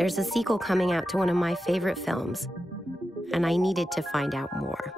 There's a sequel coming out to one of my favorite films, and I needed to find out more.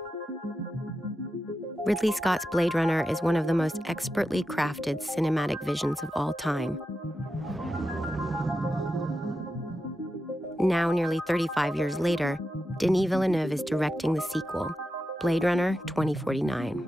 Ridley Scott's Blade Runner is one of the most expertly crafted cinematic visions of all time. Now, nearly 35 years later, Denis Villeneuve is directing the sequel, Blade Runner 2049.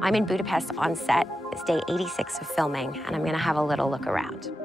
I'm in Budapest on set. It's day 86 of filming, and I'm going to have a little look around.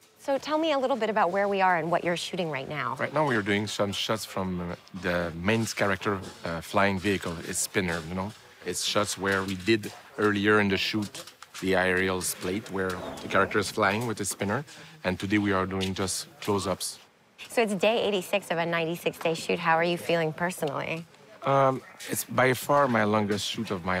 So tell me a little bit about where we are and what you're shooting right now. Right now we are doing some shots from uh, the main character uh, flying vehicle. It's Spinner, you know. It's shots where we did earlier in the shoot the aerials plate where the character is flying with the spinner. And today we are doing just close-ups. So it's day 86 of a 96-day shoot. How are you feeling personally? Um, it's by far my longest shoot of my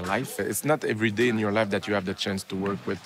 life. It's not every day in your life that you have the chance to work with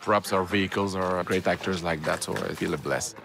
props or vehicles or great actors like that, so I feel blessed.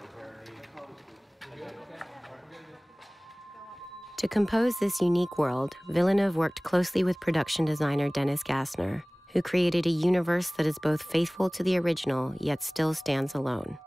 To compose this unique world, Villeneuve worked closely with production designer Dennis Gassner, who created a universe that is both faithful to the original yet still stands alone.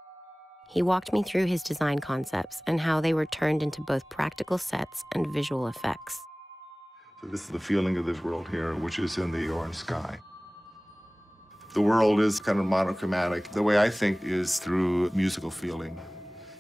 He walked me through his design concepts and how they were turned into both practical sets and visual effects. So this is the feeling of this world here, which is in the orange sky. The world is kind of monochromatic. The way I think is through musical feeling.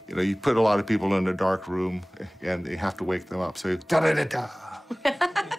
You know, you put a lot of people in a dark room and you have to wake them up. So da da da da.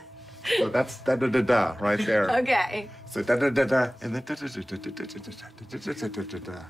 So that's da da da da right there. Okay. So da da da da and then da da da da da da da da da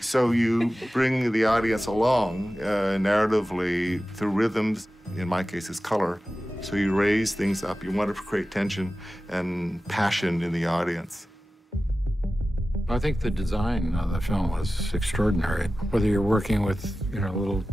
so you bring the audience along uh, narratively through rhythms. In my case, it's color. So you raise things up. You want to create tension and passion in the audience. I think the design of the film was extraordinary. Whether you're working with, you know, a little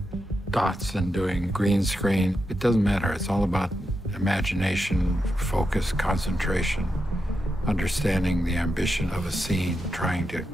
dots and doing green screen, it doesn't matter. It's all about imagination, focus, concentration, understanding the ambition of a scene, trying to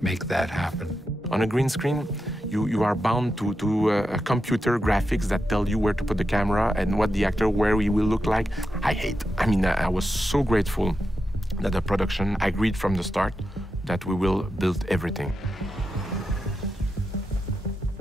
make that happen. On a green screen, you, you are bound to, to uh, computer graphics that tell you where to put the camera and what the actor, where he will look like. I hate. I mean, I was so grateful that the production agreed from the start that we will build everything.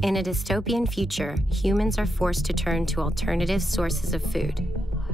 In a dystopian future, humans are forced to turn to alternative sources of food.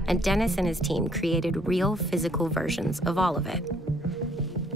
And Dennis and his team created real physical versions of all of it.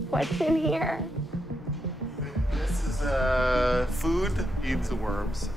What's in here? This is uh, food eats the worms.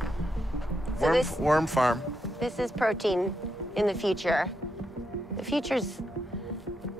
So Worm, this- worm farm. This is protein in the future. The future's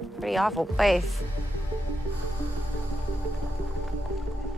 a pretty awful place.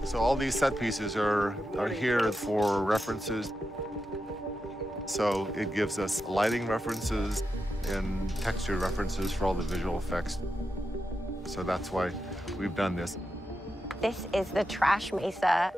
So all these set pieces are, are here for references. So it gives us lighting references and texture references for all the visual effects. So that's why we've done this. This is the trash mesa.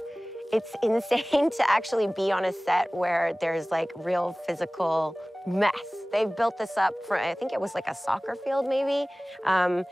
It's insane to actually be on a set where there's like real physical mess. They've built this up for, I think it was like a soccer field maybe. Um,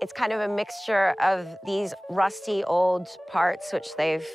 it's kind of a mixture of these rusty old parts, which they've,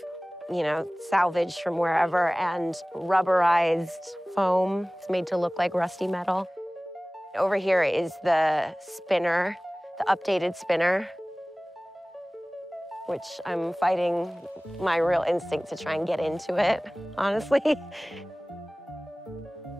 you know, salvaged from wherever, and rubberized foam. It's made to look like rusty metal. Over here is the spinner, the updated spinner which I'm fighting my real instinct to try and get into it, honestly.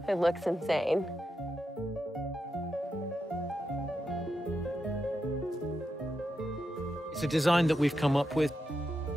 it looks insane. It's a design that we've come up with.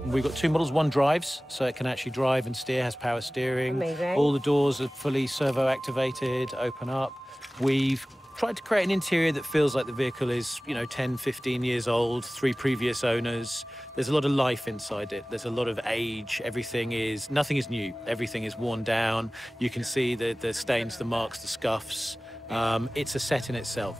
We've got two models. One drives, so it can actually drive and steer, has power steering. Amazing. All the doors are fully servo activated, open up. We've tried to create an interior that feels like the vehicle is, you know, 10, 15 years old, three previous owners. There's a lot of life inside it. There's a lot of age. Everything is, nothing is new. Everything is worn down. You can see the, the stains, the marks, the scuffs. Um, it's a set in itself.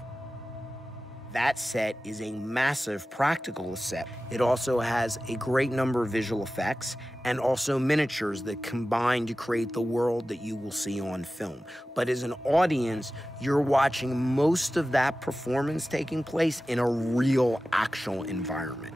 That set is a massive practical set. It also has a great number of visual effects and also miniatures that combine to create the world that you will see on film. But as an audience, you're watching most of that performance taking place in a real, actual environment.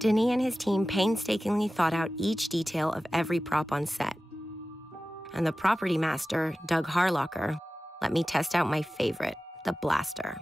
Denis and his team painstakingly thought out each detail of every prop on set. And the property master, Doug Harlocker, let me test out my favorite, the blaster.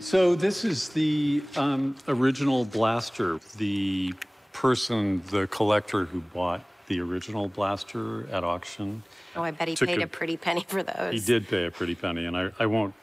So this is the um, original blaster. The person, the collector who bought the original blaster at auction. Oh, I bet he paid a- a pretty penny for those. He did pay a pretty penny, and I, I won't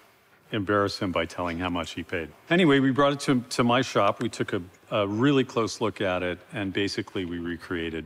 embarrass him by telling how much he paid. Anyway, we brought it to, to my shop. We took a, a really close look at it, and basically we recreated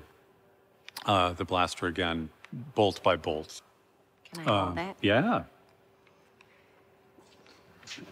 uh, the blaster again, bolt by bolt. Can I hold it? Yeah,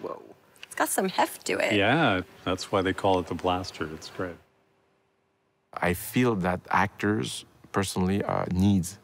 Whoa. It's got some heft to it. yeah, that's why they call it the blaster. It's great. I feel that actors personally uh, needs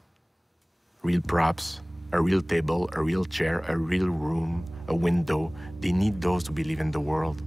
real props, a real table, a real chair, a real room, a window. They need those to believe in the world.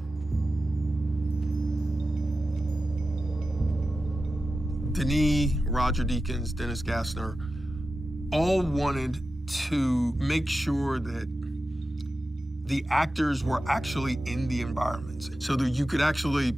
Denis, Roger Deakins, Dennis Gassner, all wanted to make sure that the actors were actually in the environments so that you could actually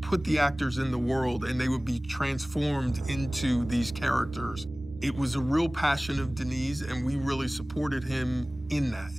put the actors in the world and they would be transformed into these characters. It was a real passion of Denis, and we really supported him in that.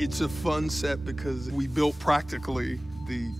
It's a fun set because we built practically the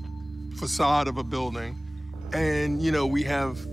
facade of a building. And, you know, we have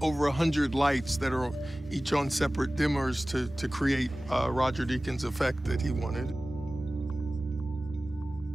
over 100 lights that are each on separate dimmers to, to create uh, Roger Deakins' effect that he wanted.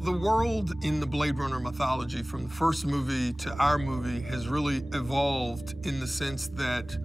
The world in the Blade Runner mythology, from the first movie to our movie, has really evolved in the sense that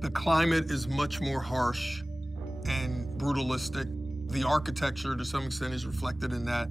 the climate is much more harsh and brutalistic. The architecture, to some extent, is reflected in that.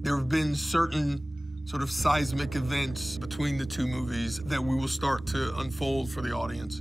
There have been certain sort of seismic events between the two movies that we will start to unfold for the audience.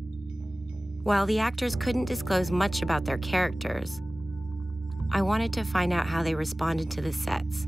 While the actors couldn't disclose much about their characters, I wanted to find out how they responded to the sets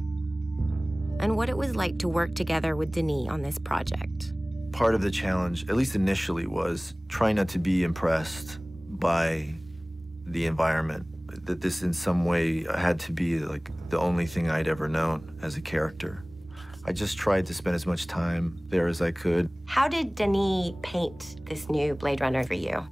and what it was like to work together with Denis on this project. part of the challenge, at least initially, was trying not to be impressed by the environment. That this, in some way, had to be like the only thing I'd ever known as a character. I just tried to spend as much time there as I could. How did Denis paint this new Blade Runner for you?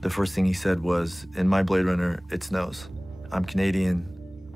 The first thing he said was, "In my Blade Runner, it snows. I'm Canadian.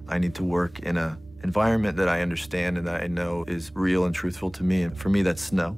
I need to work in a environment that I understand and that I know is real and truthful to me. And for me, that's snow."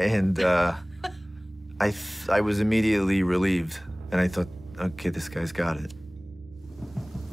And uh, I, th- I was immediately relieved, and I thought, "Okay, this guy's got it."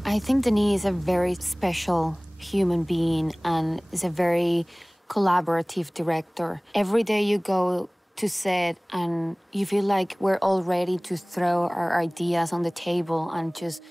I think Denis is a very special human being and is a very collaborative director. Every day you go to set and you feel like we're all ready to throw our ideas on the table and just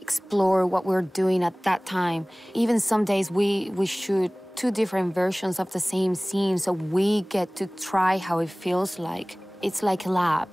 explore what we're doing at that time. Even some days we, we shoot two different versions of the same scene so we get to try how it feels like. It's like a lab.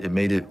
It made it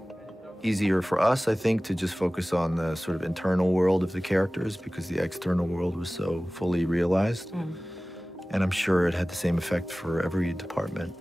easier for us, I think, to just focus on the sort of internal world of the characters because the external world was so fully realized. Mm. And I'm sure it had the same effect for every department.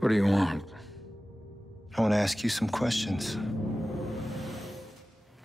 What do you want? I want to ask you some questions.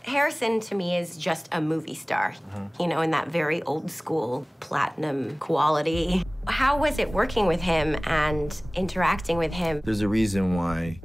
Harrison to me is just a movie star, mm-hmm. you know, in that very old school platinum quality. How was it working with him and interacting with him? There's a reason why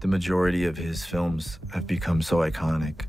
the majority of his films have become so iconic.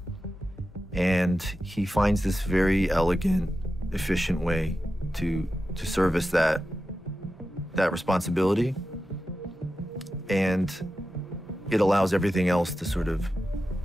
And he finds this very elegant, efficient way to to service that that responsibility. And it allows everything else to sort of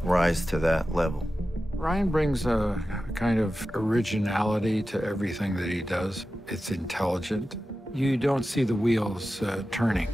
rise to that level. Ryan brings a kind of originality to everything that he does. It's intelligent. You don't see the wheels uh, turning.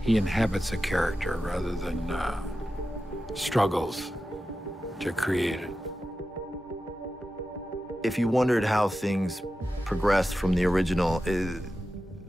He inhabits a character rather than uh, struggles to create it. If you wondered how things progressed from the original, eh,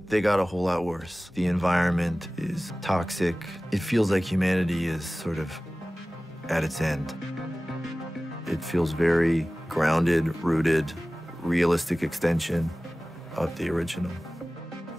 they got a whole lot worse. The environment is toxic. It feels like humanity is sort of at its end. It feels very grounded, rooted, realistic extension of the original.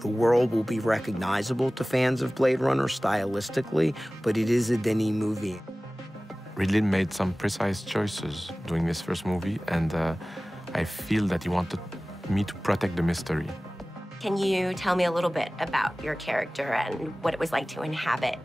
The world will be recognizable to fans of Blade Runner stylistically, but it is a Denis movie. Ridley made some precise choices doing this first movie, and uh, I feel that he wanted me to protect the mystery. Can you tell me a little bit about your character and what it was like to inhabit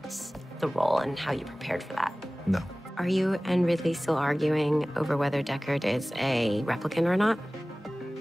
the role and how you prepared for that? No. Are you and Ridley still arguing over whether Deckard is a replicant or not?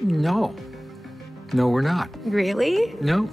No. No, we're not. Really? No.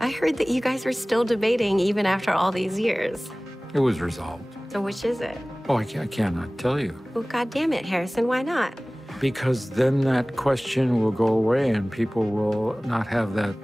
I heard that you guys were still debating even after all these years. It was resolved. So which is it? Oh, I, I cannot tell you. Well, God damn it, Harrison, why not? Because then that question will go away and people will not have that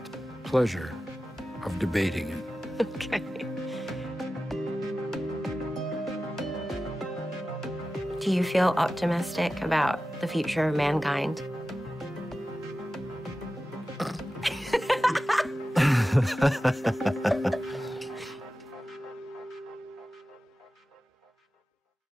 pleasure of debating it. Okay. Do you feel optimistic about the future of mankind? ハハハハ。